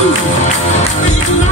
Ignite